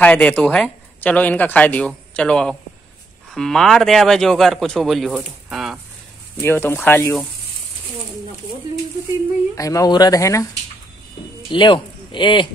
खाए दे तू है। चलो इनका खाए दियो। चलो आओ। मार दे भाई जो अगर कुछ बोलियो हो तो हाँ। लियो, तुम खा लियो। में उरद है ना। ले ए।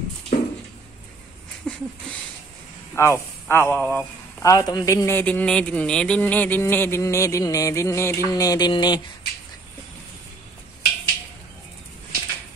आओ आओ आओ आओ। आओ तुम दिन्ने दिन्ने दिन्ने दिन्ने दिन्ने दिन्ने दिन्ने दिन्ने दिन्ने दिन्ने।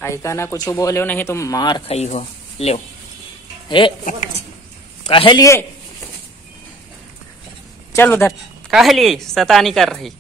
का ना, कुछ बोले नहीं, तुम मार खाई हो। ले हे कहे लिए? चल उधर। कहे लिए? सतानी कर रही।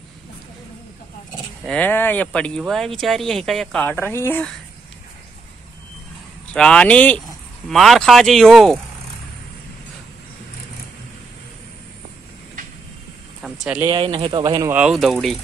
है, ये पड़ी हुआ है बेचारी, यही का ये काट रही है। रानी, मार खा जी हो हम चले आए, नहीं तो बहन वाऊ दौड़ी।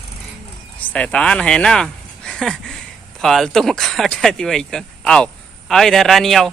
शैतान है ना? फालतू में काटा थी वही का। आओ आओ इधर, रानी, आओ।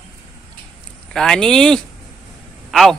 रानी! आओ।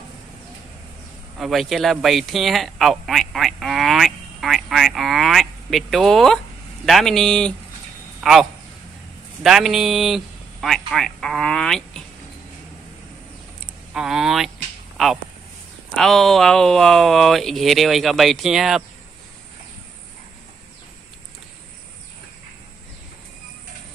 और भाई के लिए बैठी हैं। आओ, ओए ओए ओए ओए ओए ओए। बिट्टू, दामिनी, आओ। दामिनी, ओए ओए ओए ओए, आओ। आओ आओ आओ आओ, घेरे वही का बैठी हैं आप।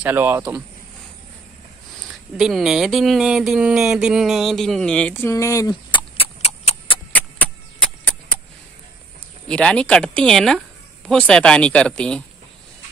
चलो आओ तुम। दिन्ने दिन्ने दिन्ने दिन्ने दिन्ने दिन्ने ईरानी कटती हैं ना? बहुत शैतानी करती हैं।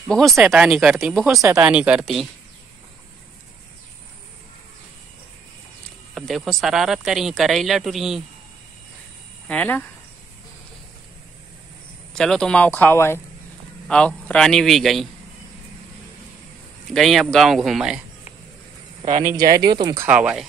बहुत शैतानी करती, बहुत शैतानी करती। अब देखो, शरारत करी, करैला टुरी। है ना? चलो, तुम आओ, खाओ आए। आओ, रानी भी गई। गई अब गाँव घूमाए रानी जाए दियो तुम खावाए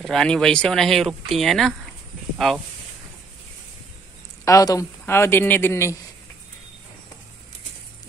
रानी वैसे नहीं रुकती है ना। आओ। आओ तुम, आओ दिन्ने दिन्ने।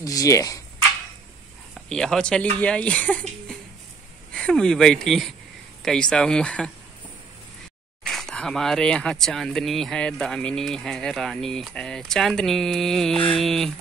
ये। यह चली जाई भी बैठी, कैसा हुआ? हमारे यहाँ चांदनी है, दामिनी है, रानी है, चांदनी।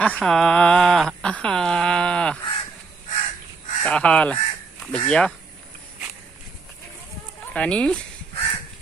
आहा आहा। का हाल भैया रानी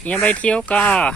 यहाँ बैठी हो कहा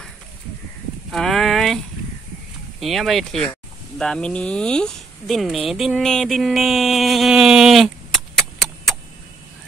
यहाँ बैठी हो दामिनी दिन्ने दिन्ने दिन्ने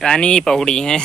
रानी पौड़ी है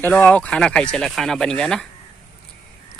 चलो आओ खाना खाई चला खाना बन गया ना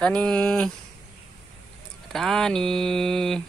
रानी रानी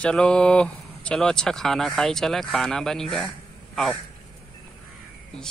चलो चलो अच्छा खाना खाई चला खाना बनेगा आओ।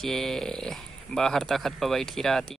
ये बाहर तखत पर बैठी रहती।